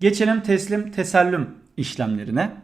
Geçelim teslim tesellüm işlemlerine.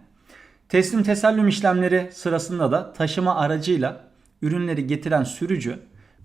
Teslim tesellüm işlemleri sırasında da taşıma aracıyla ürünleri getiren sürücü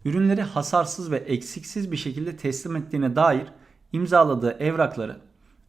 ürünleri hasarsız ve eksiksiz bir şekilde teslim ettiğine dair imzaladığı evrakları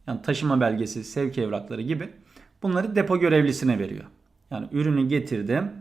yani taşıma belgesi, sevk evrakları gibi bunları depo görevlisine veriyor. Yani ürünü getirdim,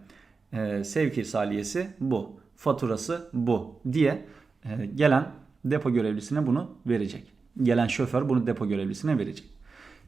e, sevk irsaliyesi bu, faturası bu diye e, gelen depo görevlisine bunu verecek. Gelen şoför bunu depo görevlisine verecek.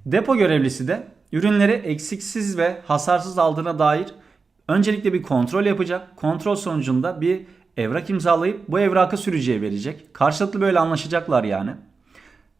Depo görevlisi de ürünleri eksiksiz ve hasarsız aldığına dair öncelikle bir kontrol yapacak. Kontrol sonucunda bir evrak imzalayıp bu evrakı sürücüye verecek. Karşılıklı böyle anlaşacaklar yani.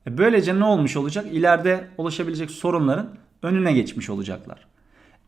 E, Böylece ne olmuş olacak? İleride oluşabilecek sorunların önüne geçmiş olacaklar.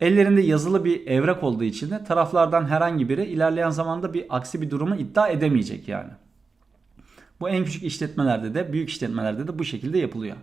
Ellerinde yazılı bir evrak olduğu için de taraflardan herhangi biri ilerleyen zamanda bir aksi bir durumu iddia edemeyecek yani. Bu en küçük işletmelerde de büyük işletmelerde de bu şekilde yapılıyor.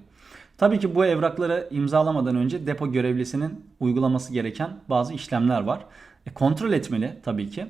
Tabii ki bu evrakları imzalamadan önce depo görevlisinin uygulaması gereken bazı işlemler var. E, kontrol etmeli tabii ki.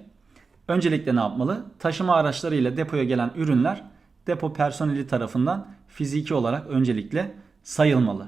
Öncelikle ne yapmalı? Taşıma araçlarıyla depoya gelen ürünler depo personeli tarafından fiziki olarak öncelikle sayılmalı.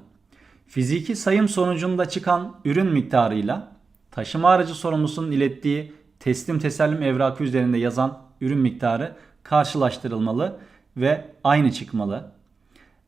Fiziki sayım sonucunda çıkan ürün miktarıyla taşıma aracı sorumlusunun ilettiği teslim tesellüm evrakı üzerinde yazan ürün miktarı karşılaştırılmalı ve aynı çıkmalı.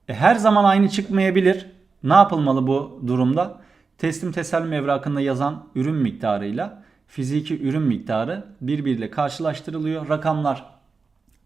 E, her zaman aynı çıkmayabilir. Ne yapılmalı bu durumda? Teslim tesellüm evrakında yazan ürün miktarıyla fiziki ürün miktarı birbiriyle karşılaştırılıyor. Rakamlar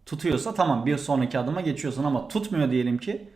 tutuyorsa tamam bir sonraki adıma geçiyorsun ama tutmuyor diyelim ki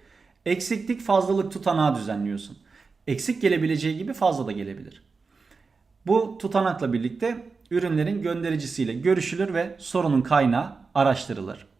eksiklik fazlalık tutanağı düzenliyorsun. Eksik gelebileceği gibi fazla da gelebilir. Bu tutanakla birlikte ürünlerin göndericisiyle görüşülür ve sorunun kaynağı araştırılır.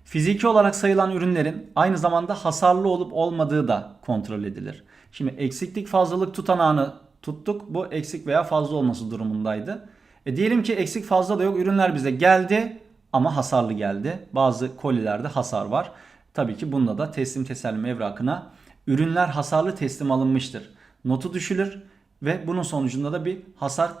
Fiziki olarak sayılan ürünlerin aynı zamanda hasarlı olup olmadığı da kontrol edilir. Şimdi eksiklik fazlalık tutanağını tuttuk. Bu eksik veya fazla olması durumundaydı. E diyelim ki eksik fazla da yok. Ürünler bize geldi ama hasarlı geldi. Bazı kolilerde hasar var. Tabii ki bunda da teslim tesellüm evrakına ürünler hasarlı teslim alınmıştır. Notu düşülür ve bunun sonucunda da bir hasar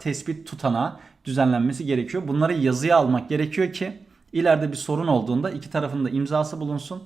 tespit tutanağı düzenlenmesi gerekiyor. Bunları yazıya almak gerekiyor ki ileride bir sorun olduğunda iki tarafın da imzası bulunsun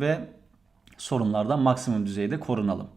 ve sorunlardan maksimum düzeyde korunalım.